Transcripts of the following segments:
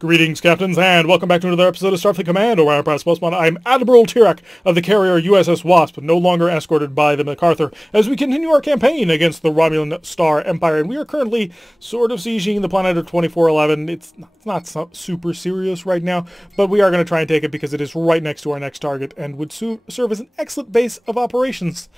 Greetings, Captains, and welcome back to another episode of Starfleet Command, where I'm Postman. I'm Admiral Tirak of the carrier USS Wasp, no longer escorted by the MacArthur, as we continue our campaign against the Romulan Star Empire, and we are currently sort of sieging the planet of 2411. It's not, it's not so, super serious right now, but we are going to try and take it because it is right next to our next target and would serve as an excellent base of operations.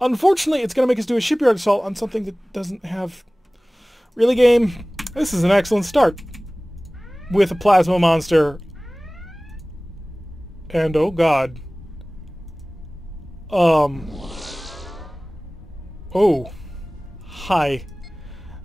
Unfortunately, it's going to make us do a shipyard assault on something that doesn't have... Really, game? This is an excellent start with a plasma monster. And oh god. Um. Oh. Hi.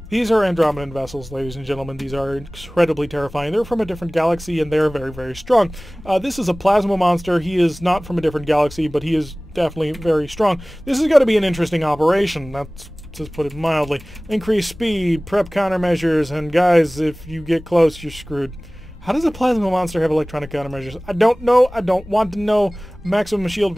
These are Andromedan vessels, ladies and gentlemen. These are incredibly terrifying. They're from a different galaxy, and they're very, very strong. Uh, this is a plasma monster. He is not from a different galaxy, but he is definitely very strong. This is going to be an interesting operation. That's to put it mildly. Increase speed, prep countermeasures, and guys, if you get close, you're screwed. How does a plasma monster have electronic countermeasures? I don't know. I don't want to know. Maximum shield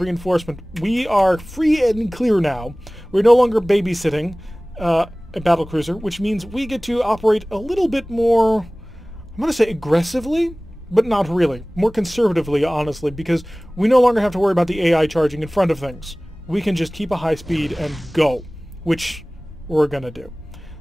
reinforcement. We are free and clear now. We're no longer babysitting uh, a battle cruiser, which means we get to operate a little bit more, I'm going to say aggressively, but not really. More conservatively, honestly, because we no longer have to worry about the AI charging in front of things. We can just keep a high speed and go, which we're going to do.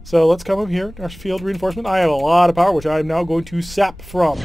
So let's come up here, our field reinforcement. I have a lot of power, which I am now going to sap from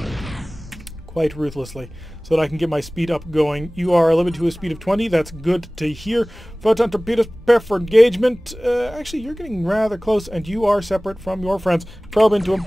quite ruthlessly so that I can get my speed up going. You are limited to a speed of 20. That's good to hear. Photon torpedoes prepare for engagement. Uh, actually, you're getting rather close, and you are separate from your friends. Probe into him.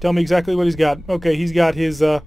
Tell me exactly what he's got. Okay, he's got his, uh,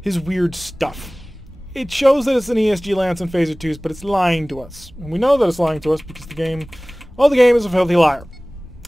his weird stuff. It shows that it's an ESG Lance and Phaser 2s, but it's lying to us. And we know that it's lying to us because the game well, the game is a filthy liar.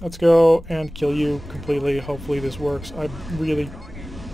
Let's go and kill you completely. Hopefully this works. I'm really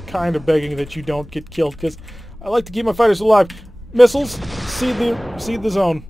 kind of begging that you don't get killed because I like to keep my fighters alive. Missiles, seed the, seed the zone.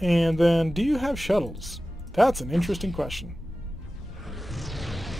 And then, do you have shuttles? That's an interesting question.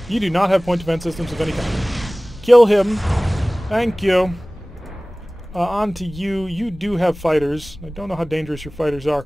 You do not have point defense systems of any kind. Kill him. Thank you. Uh, on to you. You do have fighters. I don't know how dangerous your fighters are.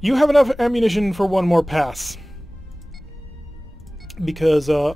You have enough ammunition for one more pass. Because uh,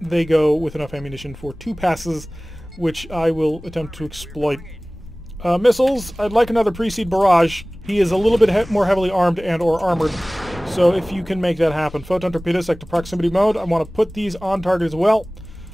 they go with enough ammunition for two passes, which I will attempt to exploit. Uh, missiles, I'd like another pre-seed barrage. He is a little bit he more heavily armed and or armored, so if you can make that happen. Photon torpedoes, sector proximity mode. I want to put these on target as well.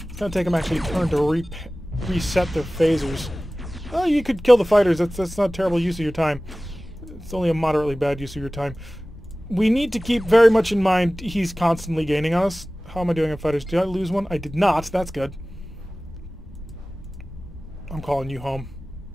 It's going to take them actually a turn to re reset their phasers. Oh, you could kill the fighters. That's, that's not terrible use of your time. It's only a moderately bad use of your time. We need to keep very much in mind he's constantly gaining on us. How am I doing on fighters? Did I lose one? I did not. That's good. I'm calling you home.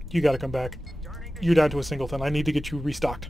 You gotta come back. You're down to a singleton. I need to get you restocked.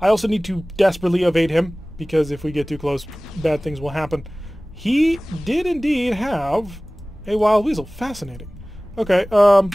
I also need to desperately evade him, because if we get too close, bad things will happen. He did indeed have a wild weasel. Fascinating. Okay, um,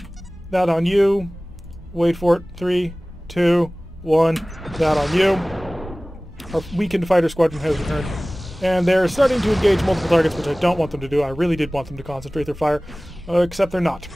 that on you. Wait for it. Three, two, one, that on you. Our weakened fighter squadron has returned. And they're starting to engage multiple targets, which I don't want them to do. I really did want them to concentrate their fire, uh, except they're not.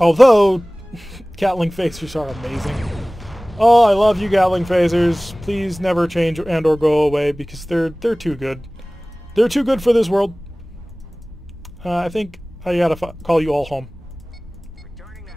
Although, Gatling phasers are amazing. Oh, I love you Gatling phasers. Please never change and or go away because they're they're too good. They're too good for this world. Uh, I think I gotta call you all home.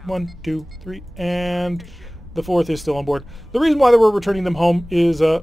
One, two, three, and the fourth is still on board. The reason why we're returning them home is, uh,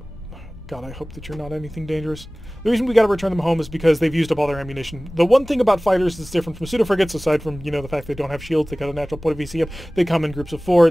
God, I hope that you're not anything dangerous. The reason we got to return them home is because they've used up all their ammunition. The one thing about fighters that's different from pseudo frigates, aside from you know the fact they don't have shields, they got a natural point of ECM, they come in groups of four.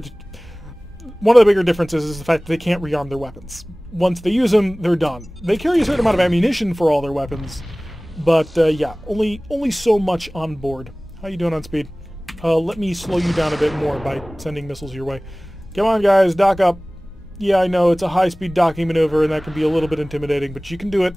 One of the bigger differences is the fact that they can't rearm their weapons. Once they use them, they're done. They carry a certain amount of ammunition for all their weapons, but uh, yeah, only only so much on board. How you doing on speed? Uh, let me slow you down a bit more by sending missiles your way. Come on, guys, dock up. Yeah, I know, it's a high-speed docking maneuver, and that can be a little bit intimidating, but you can do it.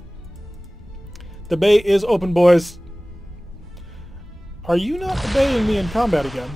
The bay is open, boys. Are you not obeying me in combat again?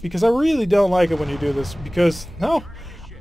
Because I really don't like it when you do this, because, no,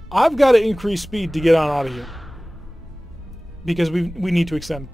I've got to increase speed to get on out of here. Because we, we need to extend.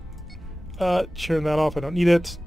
Uh, turn that off, I don't need it.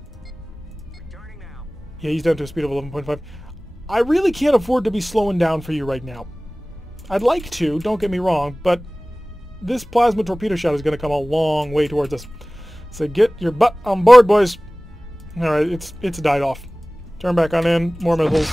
Yeah, he's down to a speed of 11.5. I really can't afford to be slowing down for you right now. I'd like to, don't get me wrong, but this plasma torpedo shot is going to come a long way towards us. So get your butt on board, boys. Alright, it's it's died off. Turn back on in. More missiles.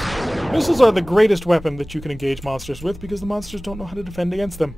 Missiles are the greatest weapon that you can engage monsters with because the monsters don't know how to defend against them.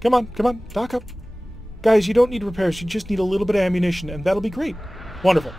Come on, come on, dock up. Guys, you don't need repairs. You just need a little bit of ammunition, and that'll be great. Wonderful.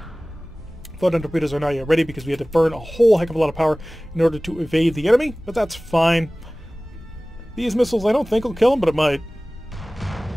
Photon torpedoes are not yet ready because we had to burn a whole heck of a lot of power in order to evade the enemy, but that's fine. These missiles I don't think will kill him, but it might.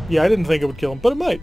Yeah, I didn't think it would kill him, but it might.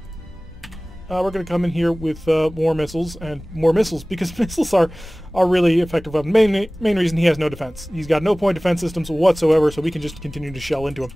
Uh, we're going to come in here with uh, more missiles and more missiles because missiles are, are really effective weapon. Main, main reason he has no defense. He's got no point defense systems whatsoever, so we can just continue to shell into him.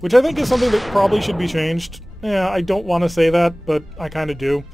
Which I think is something that probably should be changed. Yeah, I don't want to say that, but I kind of do.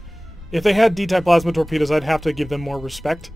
If they had D-type plasma torpedoes, I'd have to give them more respect.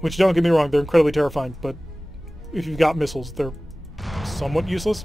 Which, don't get me wrong, they're incredibly terrifying, but if you've got missiles, they're somewhat useless.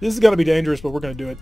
This is going to be dangerous, but we're going to do it.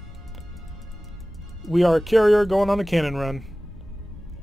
We are a carrier going on a cannon run.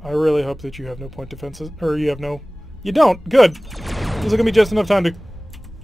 I really hope that you have no point defenses, or you have no... You don't! Good! This is going to be just enough time to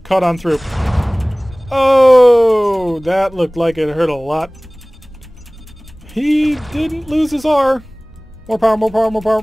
cut on through. Oh! That looked like it hurt a lot. He didn't lose his R. More power, more power, more power.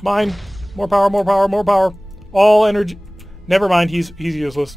Mine. More power, more power, more power. All energy. Never mind, he's he's useless.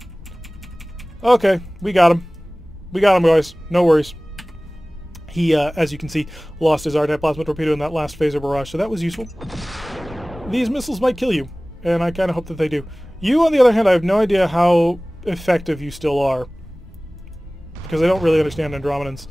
Okay, we got him. We got him, guys. No worries. He, uh, as you can see, lost his R-type plasma torpedo in that last phaser barrage, so that was useful. These missiles might kill you, and I kind of hope that they do. You, on the other hand, I have no idea how effective you still are, because I don't really understand Andromedans.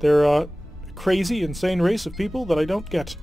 They're a crazy, insane race of people that I don't get.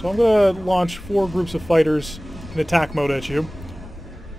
So I'm going to launch four groups of fighters in attack mode at you,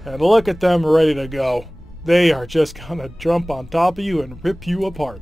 and look at them ready to go. They are just to jump on top of you and rip you apart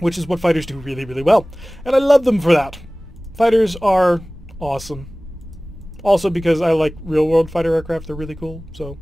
which is what fighters do really, really well. And I love them for that. Fighters are awesome. Also because I like real-world fighter aircraft. They're really cool, so...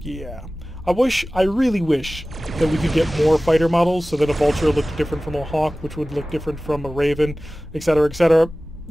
Yeah. I wish, I really wish that we could get more fighter models so that a Vulture looked different from a Hawk, which would look different from a Raven, etc., etc.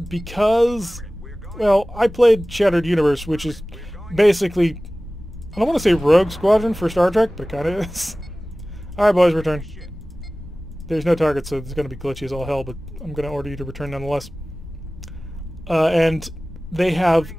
Because, well, I played Shattered Universe, which is basically, I don't want to say Rogue Squadron for Star Trek, but it kind of is. Alright, boys, return. There's no target, so it's going to be glitchy as all hell, but I'm going to order you to return nonetheless. Uh, and they have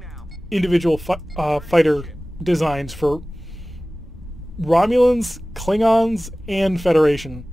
individual fi uh, fighter designs for Romulans, Klingons, and Federation.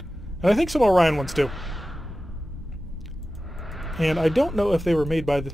And I think some Orion ones too. And I don't know if they were made by the...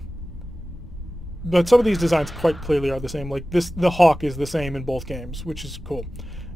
But some of these designs quite clearly are the same. Like this, the Hawk is the same in both games, which is cool.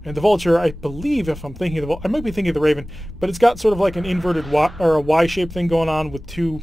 And the Vulture, I believe, if I'm thinking of the, I might be thinking of the Raven, but it's got sort of like an inverted Y or a Y-shaped thing going on with two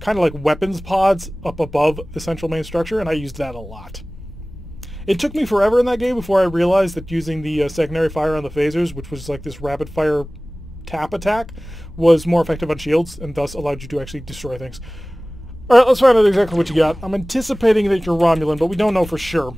kind of like weapons pods up above the central main structure, and I used that a lot. It took me forever in that game before I realized that using the uh, secondary fire on the phasers, which was like this rapid fire tap attack, was more effective on shields and thus allowed you to actually destroy things. Alright, let's find out exactly what you got. I'm anticipating that you're Romulan, but we don't know for sure.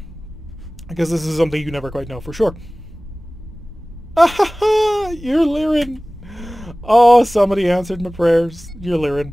Because this is something you never quite know for sure. Ah, you're Lyran. Oh, somebody answered my prayers. You're Lyran.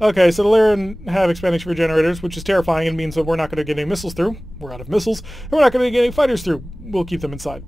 Okay, so the Lyran have expanding sphere generators, which is terrifying and means that we're not going to get any missiles through. We're out of missiles. And we're not going to get any fighters through. We'll keep them inside.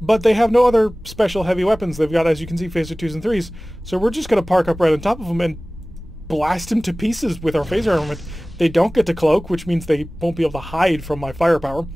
But they have no other special heavy weapons. They've got, as you can see, phaser 2s and 3s. So we're just going to park up right on top of them and blast them to pieces with our phaser armament. They don't get to cloak, which means they won't be able to hide from my firepower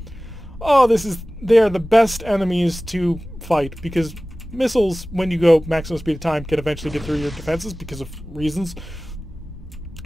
oh, this is they are the best enemies to fight because missiles, when you go maximum speed of time, can eventually get through your defenses because of reasons.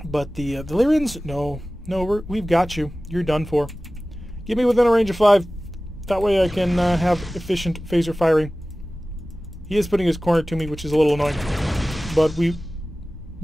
But the uh, the Lyrians, no, no, we have got you. You're done for. Get me within a range of five. That way I can uh, have efficient phaser firing. He is putting his corner to me, which is a little annoying. But we...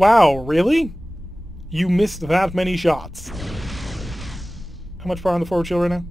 Wow, really? You missed that many shots. How much power on the forward shield right now?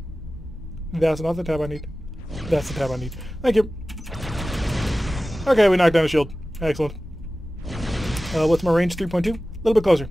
That's not the tab I need. That's the tab I need. Thank you. Okay, we knocked down a shield. Excellent. Uh, what's my range? 3.2? A little bit closer.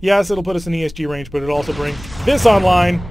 Yes, it'll put us in ESG range, but it'll also bring this online.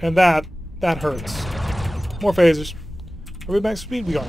And that, that hurts. More phasers. Are we max speed? We are.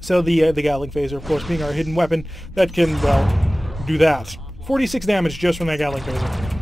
So the uh, the Gatling phaser, of course, being our hidden weapon, that can, well, do that. 46 damage just from that Gatling phaser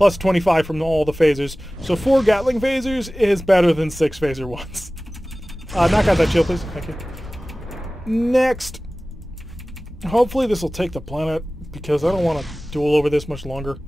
plus 25 from all the phasers. So four Gatling phasers is better than six phaser ones. Uh, knock out that shield, please. Thank you. Next. Hopefully this will take the planet, because I don't want to duel over this much longer.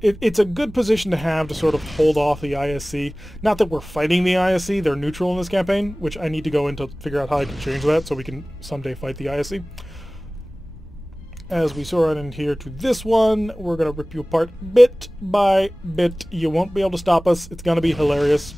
it, it's a good position to have to sort of hold off the ISC. Not that we're fighting the ISC, they're neutral in this campaign, which I need to go in to figure out how I can change that so we can someday fight the ISC. As we saw on in here to this one, we're going to rip you apart bit by bit. You won't be able to stop us. It's going to be hilarious.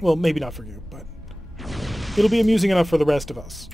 Well, maybe not for you, but it'll be amusing enough for the rest of us.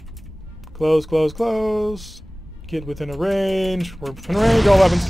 Close, close, close. Get within a range. We're within range, all weapons.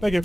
Thank you.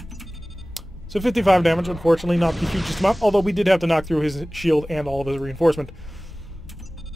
So 55 damage, unfortunately, not the hugest amount, although we did have to knock through his shield and all of his reinforcement.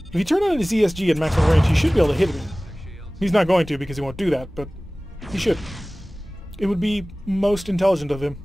If you turn on his ESG at maximum range, he should be able to hit me. He's not going to because he won't do that, but he should. It would be most intelligent of him.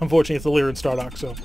Unfortunately, it's the Lyran Stardock, so...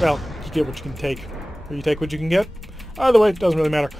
Well, you get what you can take. Or you take what you can get. Either way, it doesn't really matter.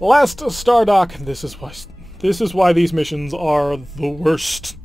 Last Stardock, this is why this is why these missions are the worst.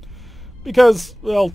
Because, well,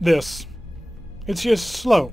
this. It's just slow.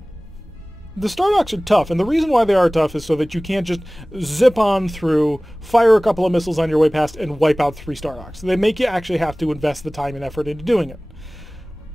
The Stardocks are tough, and the reason why they are tough is so that you can't just zip on through, fire a couple of missiles on your way past, and wipe out three Stardocks. They make you actually have to invest the time and effort into doing it.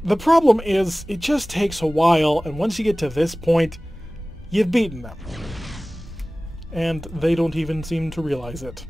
The problem is, it just takes a while, and once you get to this point, you've beaten them. And they don't even seem to realize it.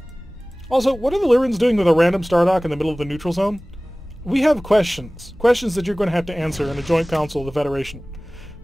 Also, what are the Lyrans doing with a random Stardock in the middle of the neutral zone? We have questions. Questions that you're going to have to answer in a joint council of the Federation.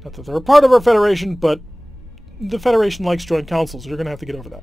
Not that they're a part of our Federation, but the Federation likes joint councils. So you're going to have to get over that.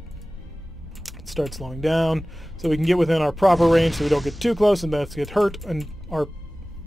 Start slowing down so we can get within our proper range so we don't get too close and that's get hurt and are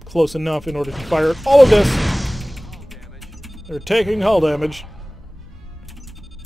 close enough in order to fire all of this. They're taking hull damage.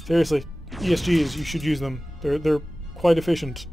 Seriously, ESGs, you should use them. They're, they're quite efficient.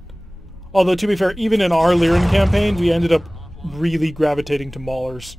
Although, to be fair, even in our Lyran campaign, we ended up really gravitating to Maulers.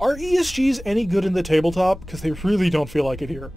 Are ESGs any good in the tabletop? Because they really don't feel like it here.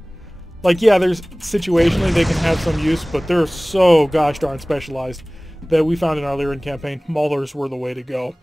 Like, yeah, there's situationally they can have some use, but they're so gosh darn specialized that we found in our Lyran campaign, Maulers were the way to go.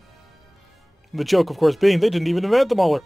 The joke, of course, being they didn't even invent the Mauler.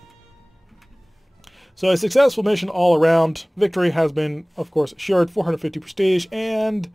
So a successful mission all around. Victory has been, of course, assured. 450 prestige, and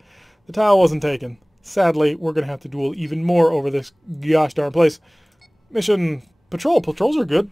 the tile wasn't taken. Sadly, we're going to have to duel even more over this gosh darn place. Mission patrol. Patrols are good.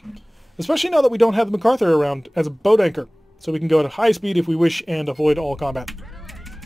Especially now that we don't have the MacArthur around as a boat anchor. So we can go at high speed if we wish and avoid all combat.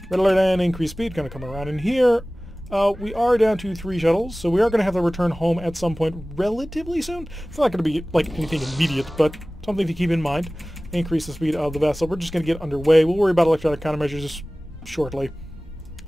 Red alert and increased speed. Going to come around in here. Uh, we are down to three shuttles, so we are going to have to return home at some point relatively soon. It's not going to be like anything immediate, but something to keep in mind. Increase the speed of the vessel. We're just going to get underway. We'll worry about electronic countermeasures shortly.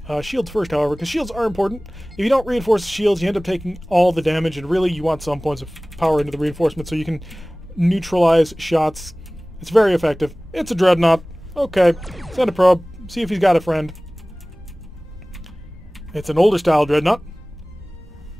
Uh, shields first, however, because shields are important. If you don't reinforce the shields, you end up taking all the damage, and really you want some points of power into the reinforcement so you can neutralize shots. It's very effective. It's a dreadnought. Okay, send a probe. See if he's got a friend. It's an older style dreadnought.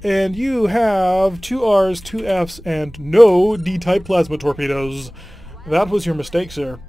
And you have two R's, two F's, and no D-type plasma torpedoes. That was your mistake, sir.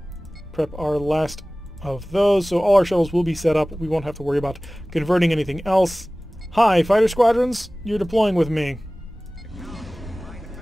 Prep our last of those, so all our shuttles will be set up. We won't have to worry about converting anything else. Hi, fighter squadrons. You're deploying with me.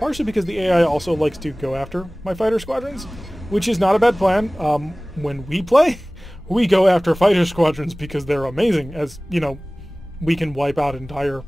Partially because the AI also likes to go after my fighter squadrons, which is not a bad plan. Um, when we play, we go after fighter squadrons because they're amazing, as, you know, we can wipe out entire...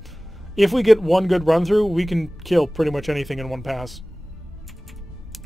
If we get one good run-through, we can kill pretty much anything in one pass.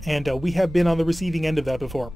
And uh, we have been on the receiving end of that before.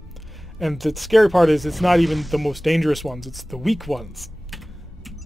And the scary part is it's not even the most dangerous ones, it's the weak ones.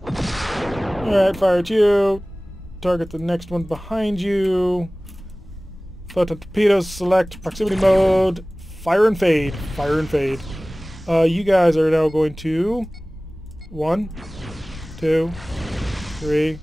Alright, fire at you. Target the next one behind you. Photon torpedoes, select proximity mode. Fire and fade. Fire and fade. Uh, you guys are now going to... One, two, three,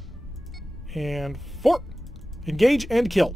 and four. Engage and kill.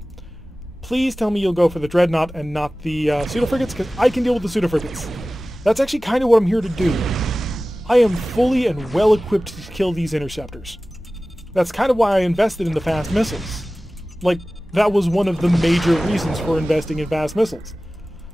Please tell me you'll go for the Dreadnought and not the uh, pseudo-frigates, because I can deal with the pseudo-frigates. That's actually kind of what I'm here to do. I am fully and well-equipped to kill these interceptors. That's kind of why I invested in the fast missiles. Like, that was one of the major reasons for investing in fast missiles,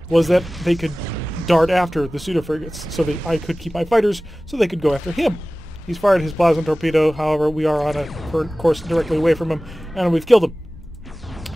was that they could dart after the pseudo-frigates, so that I could keep my fighters so they could go after him. He's fired his plasma torpedo, however, we are on a course directly away from him, and we've killed him.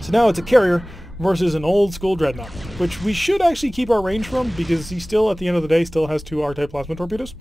So now it's a carrier versus an old school dreadnought, which we should actually keep our range from because he still, at the end of the day, still has two R-type plasma torpedoes,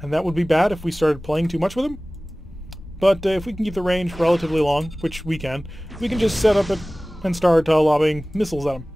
and that would be bad if we started playing too much with him. But uh, if we can keep the range relatively long, which we can, we can just set up it and start uh, lobbing missiles at them.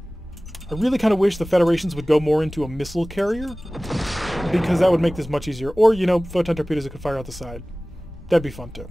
I really kind of wish the Federations would go more into a missile carrier, because that would make this much easier. Or, you know, photon torpedoes that could fire out the side. That'd be fun, too.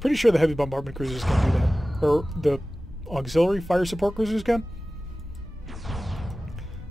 Pretty sure the heavy bombardment cruisers can do that. Or the auxiliary fire support cruisers can.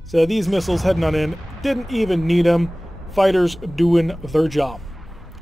So these missiles heading on in, didn't even need them. Fighters doing their job.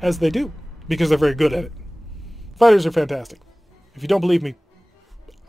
As they do, because they're very good at it. Fighters are fantastic. If you don't believe me,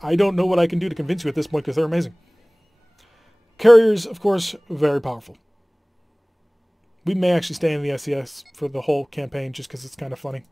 I don't know what I can do to convince you at this point because they're amazing. Carriers, of course, very powerful. We may actually stay in the SCS for the whole campaign just because it's kind of funny.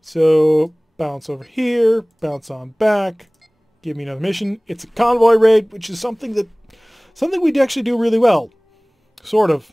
So, bounce over here, bounce on back, give me another mission. It's a convoy raid, which is something that something we actually do really well. Sort of.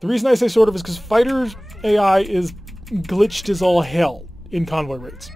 The reason I say sort of is because fighter AI is glitched as all hell in convoy raids.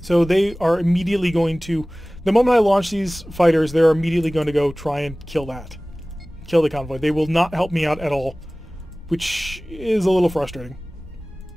So they are immediately going to, the moment I launch these fighters, they're immediately going to go try and kill that. Kill the convoy. They will not help me out at all, which is a little frustrating.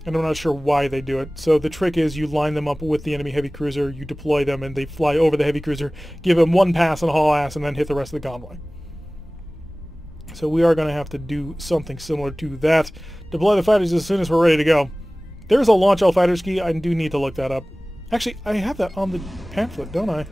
And I'm not sure why they do it. So the trick is you line them up with the enemy heavy cruiser, you deploy them, and they fly over the heavy cruiser, give them one pass and haul ass, and then hit the rest of the convoy. So we are going to have to do something similar to that. Deploy the fighters as soon as we're ready to go. There's a launch all fighters key. I do need to look that up. Actually, I have that on the pamphlet, don't I?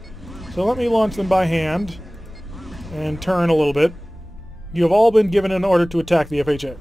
So let me launch them by hand and turn a little bit. You have all been given an order to attack the FHA.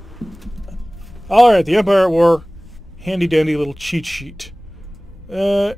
Alright, the Empire at War handy-dandy little cheat sheet. Uh,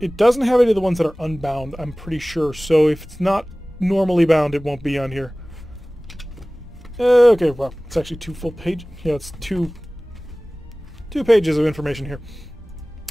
it doesn't have any of the ones that are unbound, I'm pretty sure. So if it's not normally bound, it won't be on here. Uh, okay, well, it's actually two full page. Yeah, it's two two pages of information here.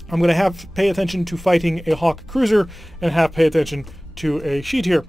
I'm going to have pay attention to fighting a Hawk cruiser and have pay attention to a sheet here.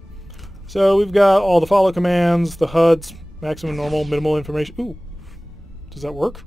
So we've got all the follow commands, the HUDs, maximum, normal, minimal information. Ooh, does that work?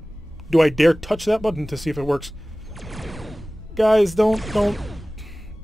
Do I dare touch that button to see if it works? Guys, don't, don't,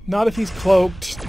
not if he's cloaked.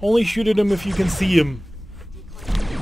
Only shoot at him if you can see him.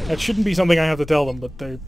That shouldn't be something I have to tell them, but they...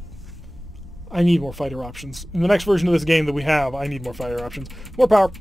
I need more fighter options. In the next version of this game that we have, I need more fighter options. More power.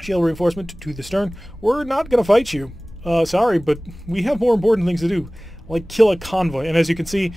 Shield reinforcement to the stern. We're not going to fight you. Uh, sorry, but we have more important things to do. Like kill a convoy. And as you can see,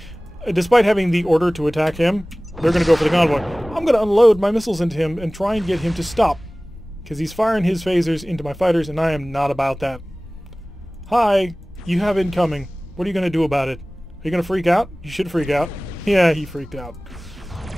despite having the order to attack him, they're going to go for the convoy. I'm going to unload my missiles into him and try and get him to stop. Because he's firing his phasers into my fighters, and I am not about that. Hi, you have incoming. What are you going to do about it? Are you going to freak out? You should freak out. Yeah, he freaked out.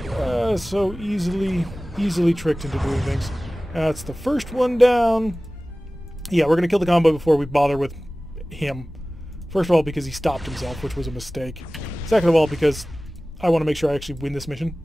Uh, so easily, easily tricked into doing things. That's the first one down. Yeah, we're going to kill the combo before we bother with him. First of all, because he stopped himself, which was a mistake. Second of all, because I want to make sure I actually win this mission.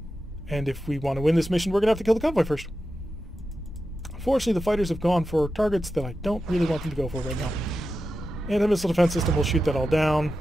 And if we want to win this mission, we're going to have to kill the convoy first. Unfortunately, the fighters have gone for targets that I don't really want them to go for right now. Anti-missile defense system will shoot that all down.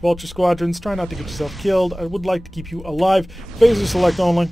Vulture squadrons, try not to get yourself killed. I would like to keep you alive. Phaser select only.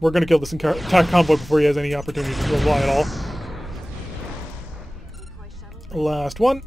We're going to kill this entire convoy before he has any opportunity to fly at all. Last one.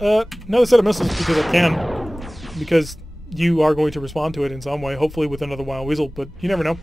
Uh, another set of missiles because I can. Because you are going to respond to it in some way, hopefully with another Wild Weasel, but you never know.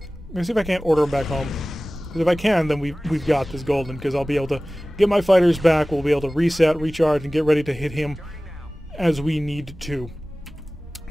I'm going to see if I can't order them back home. Because if I can, then we've, we've got this golden, because I'll be able to get my fighters back, we'll be able to reset, recharge, and get ready to hit him as we need to.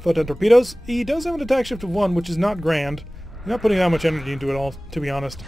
Photon torpedoes. He does have an attack shift of 1, which is not grand. I'm not putting that much energy into it all, to be honest.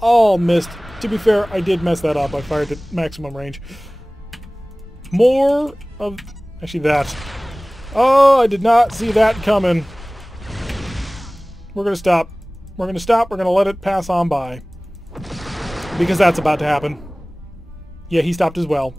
All missed. To be fair, I did mess that up. I fired at maximum range. More of... Actually, that. Oh, I did not see that coming. We're going to stop. We're going to stop. We're going to let it pass on by. Because that's about to happen. Yeah, he stopped as well.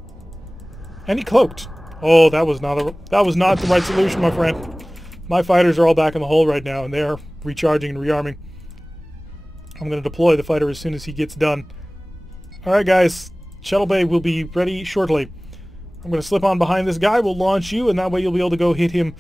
And he cloaked. Oh, that was not a that was not the right solution, my friend. My fighters are all back in the hole right now, and they are recharging and rearming. I'm going to deploy the fighter as soon as he gets done. Alright guys, Shuttle Bay will be ready shortly. I'm going to slip on behind this guy, we'll launch you, and that way you'll be able to go hit him,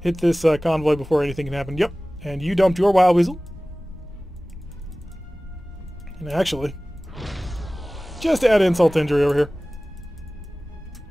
hit this uh, convoy before anything can happen. Yep, and you dumped your Wild Weasel. And actually, just to add insult to injury over here.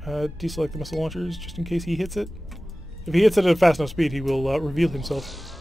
Uh, deselect the missile launchers just in case he hits it. If he hits it at a fast enough speed, he will uh, reveal himself.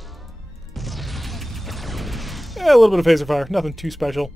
A little bit of phaser fire, nothing too special.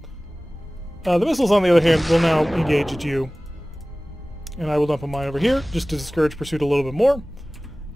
Uh, the missiles, on the other hand, will now engage at you. And I will dump a mine over here, just to discourage pursuit a little bit more.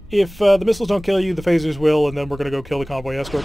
If uh, the missiles don't kill you, the phasers will, and then we're going to go kill the convoy escort.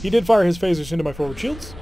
He did fire his phasers into my forward shields.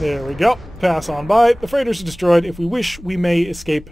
There we go. Pass on by. The freighters are destroyed. If we wish, we may escape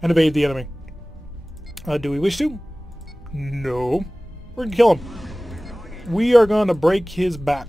and evade the enemy. Uh, do we wish to? No. We're to kill him. We are to break his back.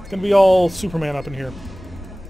It's to be all Superman up in here.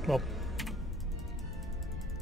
Well,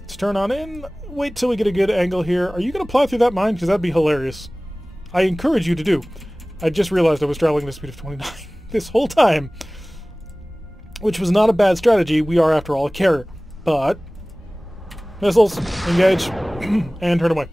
let's turn on in. Wait till we get a good angle here. Are you to plow through that mine? Because that'd be hilarious. I encourage you to do. I just realized I was traveling at a speed of 29 this whole time. Which was not a bad strategy. We are, after all, a carrier. But, missiles, engage, and turn away.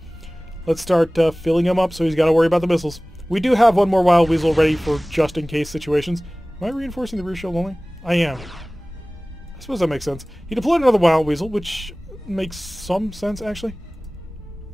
Let's start uh, filling him up so he's got to worry about the missiles. We do have one more Wild Weasel ready for just-in-case situations. Am I reinforcing the rear shield only? I am. I suppose that makes sense. He deployed another Wild Weasel, which makes some sense, actually.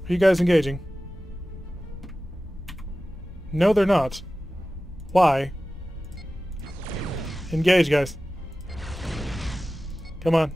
Are you guys engaging? No, they're not. Why? Engage, guys. Come on.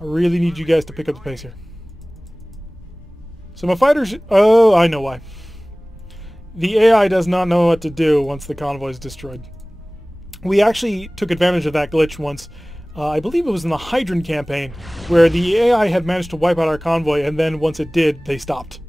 I really need you guys to pick up the pace here. So my fighters... Oh, I know why. The AI does not know what to do once the convoy is destroyed. We actually took advantage of that glitch once. Uh, I believe it was in the Hydran campaign, where the AI had managed to wipe out our convoy, and then once it did, they stopped.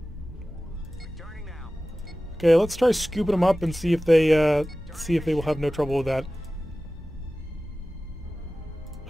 Okay, let's try scooping them up and see if they uh, see if they will have no trouble with that.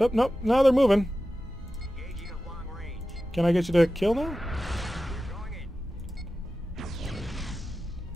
Oh, nope, now they're moving. Can I get you to kill now?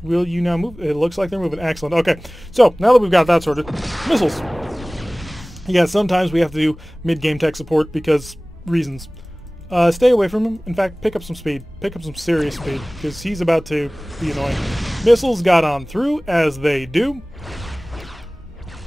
Will you now move? It looks like they're moving. Excellent. Okay, so now that we've got that sorted, missiles. Yeah, sometimes we have to do mid-game tech support because reasons. Uh, stay away from him. In fact, pick up some speed. Pick up some serious speed, because he's about to be annoying. Missiles got on through, as they do.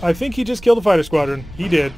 I think he just killed a fighter squadron. He did.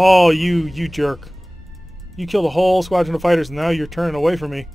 Oh, you, you jerk. You killed a whole squadron of fighters, and now you're turning away from me.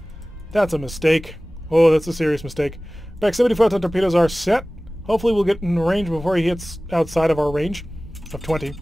That's a mistake. Oh, that's a serious mistake. Back 70 photon torpedoes are set. Hopefully we'll get in range before he hits outside of our range of 20.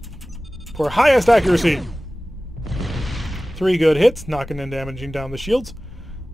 For highest accuracy. Three good hits, knocking and damaging down the shields.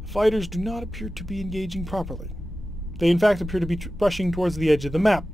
Fighters do not appear to be engaging properly. They in fact appear to be rushing towards the edge of the map,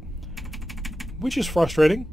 which is frustrating.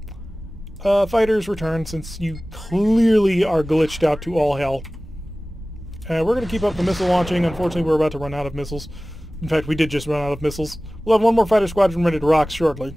Uh, fighters return since you clearly are glitched out to all hell. Uh, we're going to keep up the missile launching. Unfortunately, we're about to run out of missiles. In fact, we did just run out of missiles. We'll have one more fighter squadron ready to rock shortly.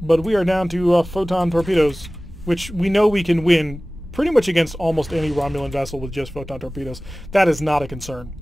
But we are down to uh, photon torpedoes, which we know we can win pretty much against almost any Romulan vessel with just photon torpedoes. That is not a concern.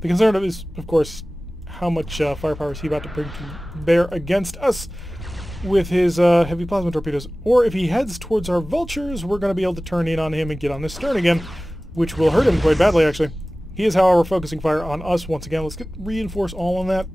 The concern is, of course, how much uh, firepower is he about to bring to bear against us with his uh, heavy plasma torpedoes. Or if he heads towards our vultures, we're going to be able to turn in on him and get on his stern again, which will hurt him quite badly, actually. He is, however, focusing fire on us once again. Let's get reinforce all on that,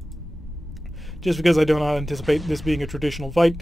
just because I do not anticipate this being a traditional fight.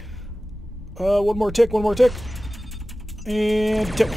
Uh, one more tick, one more tick. And tick.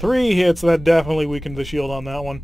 Three hits. That definitely weakened the shield on that one.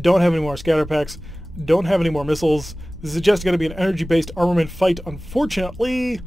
Don't have any more scatter packs. Don't have any more missiles. This is just going to be an energy-based armament fight, unfortunately,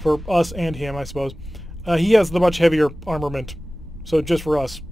for us and him, I suppose. Uh, he has the much heavier armament, so just for us.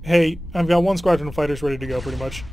Hey, I've got one squadron of fighters ready to go, pretty much.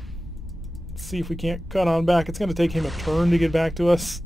Let's see if we can't cut on back. It's going to take him a turn to get back to us,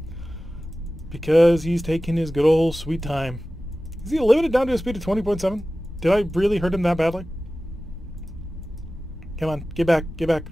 because he's taking his good old sweet time. Is he limited down to a speed of 20.7? Did I really hurt him that badly? Come on, get back, get back.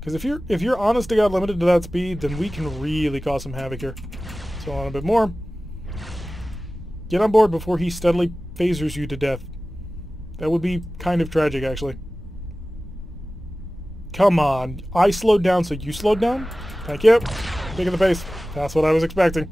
Because if you're if you're honest to God limited to that speed, then we can really cause some havoc here. So on a bit more. Get on board before he steadily phasers you to death. That would be kind of tragic, actually. Come on. I slowed down, so you slowed down? Thank you. Taking the pace. That's what I was expecting.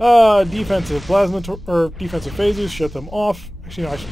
Uh, defensive plasma or defensive phasers, shut them off. Actually, no, I, should,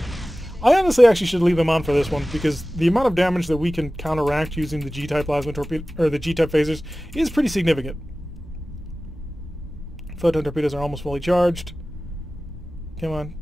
I honestly actually should leave them on for this one because the amount of damage that we can counteract using the G-type plasma torpedo or the G-type phasers is pretty significant. Photon torpedoes are almost fully charged. Come on.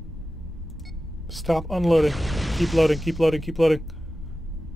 Stop unloading. Keep loading, keep loading, keep loading.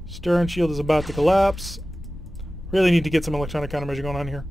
Stern shield is about to collapse. Really need to get some electronic countermeasure going on here.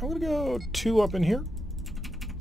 I'm to go two up in here.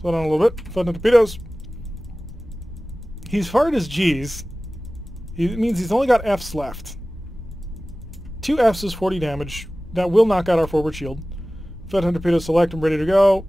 Slow down a little bit. Photon torpedoes. He's fired his G's. It means he's only got F's left. Two F's is 40 damage. That will knock out our forward shield. Photon Torpedo select, I'm ready to go.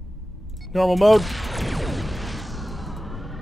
Normal mode.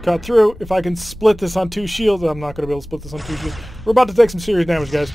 Cut through. If I can split this on two shields, I'm not going to be able to split this on two shields. We're about to take some serious damage, guys.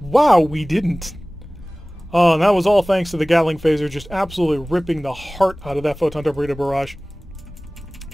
Wow, we didn't. Oh, and that was all thanks to the Gatling Phaser just absolutely ripping the heart out of that Photon Torpedo Barrage.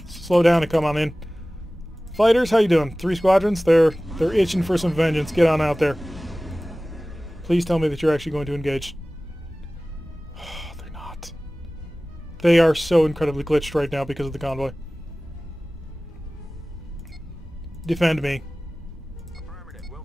Slow down and come on in. Fighters, how you doing? Three squadrons? They're they're itching for some vengeance. Get on out there. Please tell me that you're actually going to engage. they're not. They are so incredibly glitched right now because of the convoy. Defend me.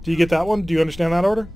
Do you get that one? Do you understand that order?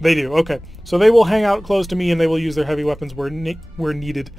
They do. Okay. So they will hang out close to me and they will use their heavy weapons where ne where needed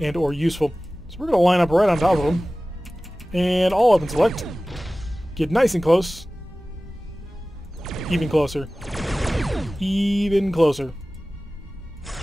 and or useful. So we're going to line up right on top of them. And all weapons select. Get nice and close. Even closer. Even closer.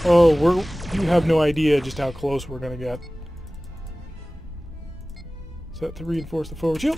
Oh, we're you have no idea just how close we're to get. Set to reinforce the forward shield.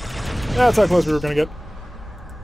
That's how close we were to get.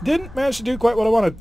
Didn't manage to do quite what I wanted.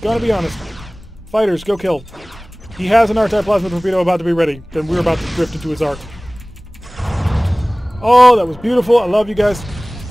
Gotta be honest. Fighters, go kill. He has an anti-plasma torpedo about to be ready. Then we're about to drift into his arc. Oh, that was beautiful. I love you guys.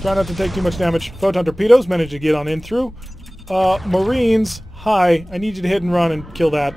Try not to take too much damage. Photon torpedoes managed to get on in through. Uh, Marines, hi. I need you to hit and run and kill that.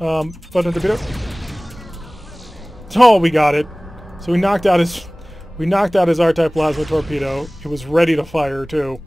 Um, photon torpedo. Oh, we got it. So we knocked out his we knocked out his R-type plasma torpedo. It was ready to fire, too.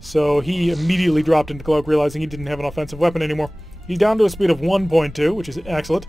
So he immediately dropped into cloak, realizing he didn't have an offensive weapon anymore. He's down to a speed of 1.2, which is excellent.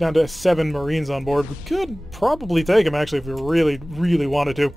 Down to seven Marines on board. We could probably take him, actually, if we really, really wanted to.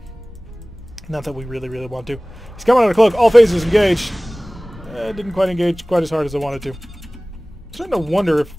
Not that we really, really want to. He's coming out of cloak. All phases engaged. Uh, didn't quite engage quite as hard as I wanted to. I'm starting to wonder if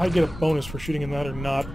I get a bonus for shooting in that or not.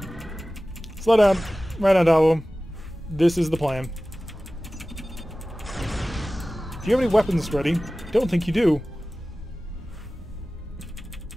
Slow down. Right on top of him. This is the plan. Do you have any weapons ready? Don't think you do.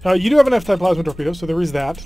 Uh, you do have an F-type plasma torpedo, so there is that.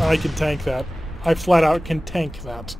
I can tank that. I flat out can tank that.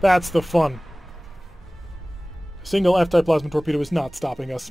That's the fun. A single F-type plasma torpedo is not stopping us.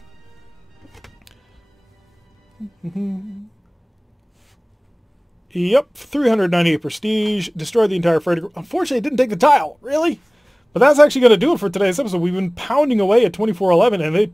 Yep, 398 prestige, destroyed the entire freighter. Unfortunately, it didn't take the tile. Really? But that's actually going to do it for today's episode. We've been pounding away at 2411, and they,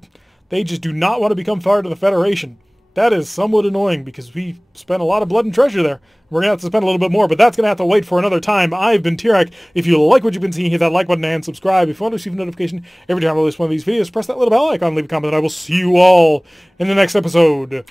they just do not want to become part of the Federation. That is somewhat annoying because we spent a lot of blood and treasure there. We're going to have to spend a little bit more, but that's going to have to wait for another time. I've been Tirak. If you like what you've been seeing, hit that like button and subscribe. If you want to receive a notification every time I release one of these videos, press that little bell icon, leave a comment, and I will see you all in the next episode.